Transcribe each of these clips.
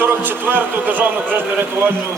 4-ту державну пожежну рятувальну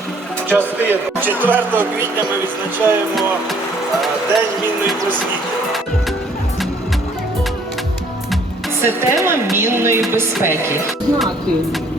частину. 4 квітня ми відзначаємо е, День мінної просвіти. Це тема мінної безпеки. знаки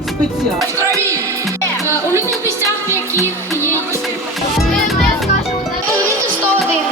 спеціальні. крові. Е, У людних місцях, в яких є. Ми скажемо, не 101.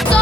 101!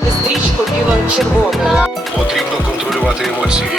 Через стрічку біло-червоною. Потрібно контролювати емоції.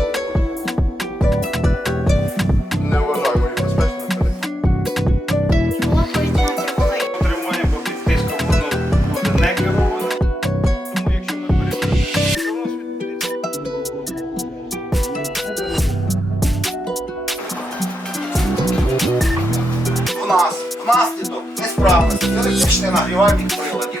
Внаслідок несправності електричних нагрівальних приладів.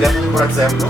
Де буде брати землю?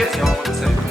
ですよこのセリフ